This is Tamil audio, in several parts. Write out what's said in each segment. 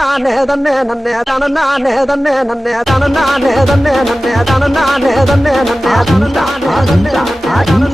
நானே தன்னே நன்னே தான நானே தன்னே நன்னே தான நானே தன்னே நன்னே தான நானே தன்னே நன்னே தான நானே தன்னே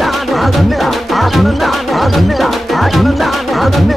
நானே தன்னே நானே தன்னே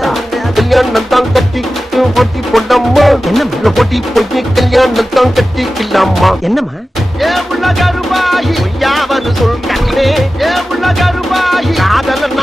கல்யாணம் தான் கட்டிட்டு போட்டி போட்டம்மா என்ன போட்டி போய் கல்யாணம் தான் கட்டிக்கலாமா என்னம்மா? ஏ உலக ரூபாய் யாவது சொல் கண்ணே. ஏ உலக ரூபாய் காதல்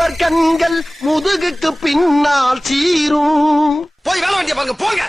அவர் கண்கள் முதுகுக்கு பின்னால் சீரும். போய் வேலை வண்டிய பாருங்க போங்க.